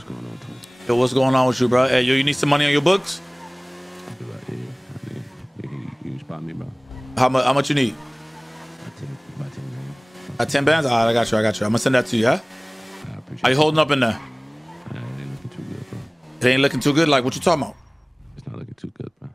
What's going on, Tony? Yo, what's going on with you, bro? Hey, yo, you need some money on your books? I feel like, yeah, I you, can- you can spot me, bro. How much? How much you need? I take about 10 grand. Uh, ten bands. All right, I got you. I got you. I'm gonna send that to you. Yeah. I appreciate How you holding up in there? Nah, it ain't looking too good, bro. It ain't looking too good. Like what you talking about? It's not looking too good, bro.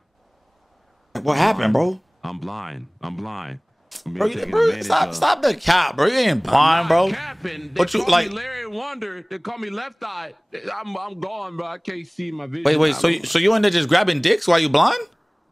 What happened, bro? I'm blind. I'm blind. I'm being Bro, you, bro stop, of. stop the cap, bro. You ain't blind, bro. Capping. They What you- call like- Me Larry Wonder. They call me Left Eye. I'm I'm gone, bro. I can't see my vision. Wait, wait. So, you, so you in there just grabbing dicks while you blind?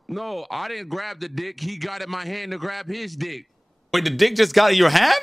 no, I didn't grab the dick. He got in my hand to grab his dick. Wait, the dick just got in your hand?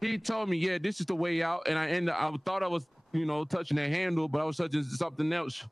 He told me, "Yeah, this is the way out," and I ended. I thought I was, you know, touching the handle, but I was touching something else.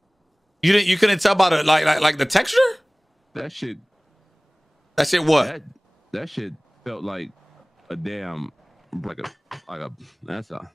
You didn't. You couldn't tell by the like, like, like the texture. That shit. That shit. What? That that shit felt like a damn like a like a that's a.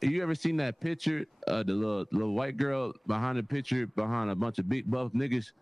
You ever seen that picture? Uh, the little little white girl behind the picture, behind a bunch of big buff niggas.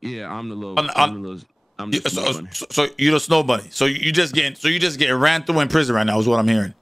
Yeah, I'm the little. On- I'm on- the little. I'm the so, bunny. so, so you the snow bunny. So you you just getting. So you just getting ran through in prison right now. Is what I'm hearing.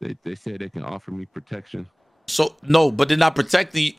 They they said they can offer me protection. So no, but they're not protecting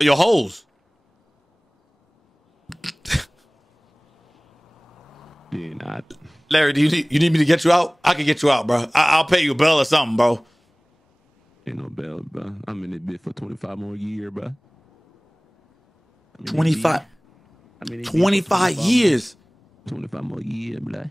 your holes. Yeah, not. Larry, do you need you need me to get you out? I can get you out, bro. I, I'll pay you a bill or something, bro. Ain't no bail, bro. I'm in this bit for 25 more year, bro. I'm in this 25, I'm in this 25 more- years. 25 more years, bro.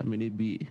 I'm in this bit.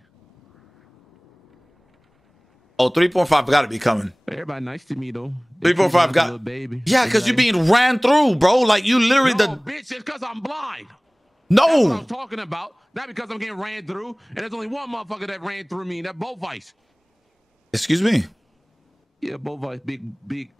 Oh, 3.5 got to be coming. Everybody nice to me though. 3.5 treat a got- little baby. Yeah, because you're being ran through, bro. Like you literally No, the bitch, it's because I'm blind. That's what no. I'm talking about. Not because I'm getting ran through. And there's only one motherfucker that ran through me. That Bovice. Excuse me. Yeah, Bovice. Big, big.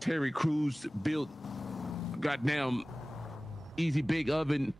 Terry Crews built. Goddamn. Easy big oven.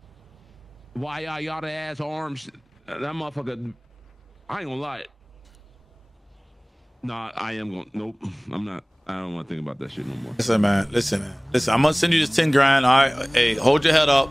Why y'all yada ass arms. Uh, that motherfucker. I ain't gonna lie. Nah, I am gonna. Nope. I'm not. I don't want to think about that shit no more. Listen, man. Listen, man. Listen. I'm gonna send you this 10 grand. All right. Hey, hold your head up.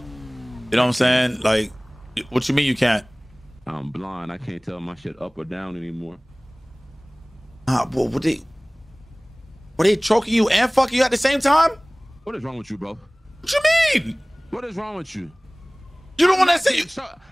You know what I'm saying? Like, what you mean you can't? I'm blind. I can't tell my shit up or down anymore. Ah, what, what they? Were they choking you and fucking you at the same time? What is wrong with you, bro? What you mean? What is wrong with you? You don't want to say you.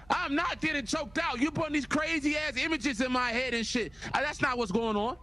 I'm not getting choked out. You putting these crazy ass images in my head and shit. Uh, That's not what's going on.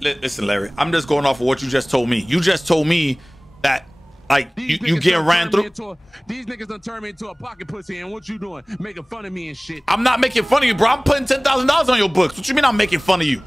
Listen, Larry. I'm just going off of what you just told me. You just told me that, like, you, you get ran through. a- these niggas done turned me into a pocket pussy, and what you doing? Making fun of me and shit. I'm not making fun of you, bro. I'm putting ten thousand dollars on your books. What you mean I'm making fun of you?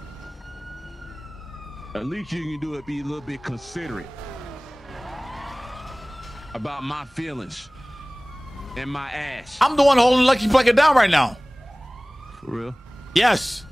At least you can do it. Be a little bit considerate about my feelings and my ass. I'm the one holding Lucky Plucker down right now. For real. Yes.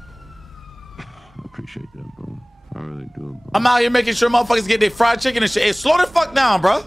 I appreciate that, bro. I really do, bro. I'm out here making sure motherfuckers get their fried chicken and shit. Hey, slow the fuck down, bro.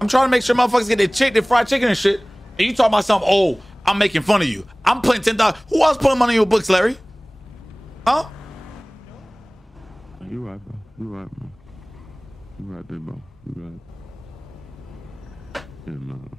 I'm trying to make sure motherfuckers get their chick, their fried chicken and shit. And you talking about something? Oh, I'm making fun of you. I'm putting ten thousand. Who else putting money in your books, Larry? Huh? You right, bro. You right, bro. You right, big bro. You right. Yeah, man.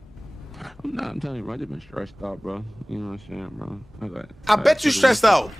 I'm not. I'm telling you, bro. I just been stressed out, bro. You know what I'm saying, bro? I, got, I bet you stressed out.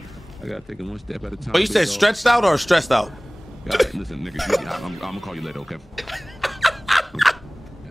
I gotta take it one step at a time. But you said dog. stretched out or stressed out? God, listen, nigga. You, I'm, I'm gonna call you later, okay? yeah,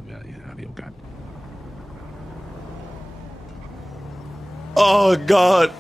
yeah, yeah, I'll be okay. Oh God.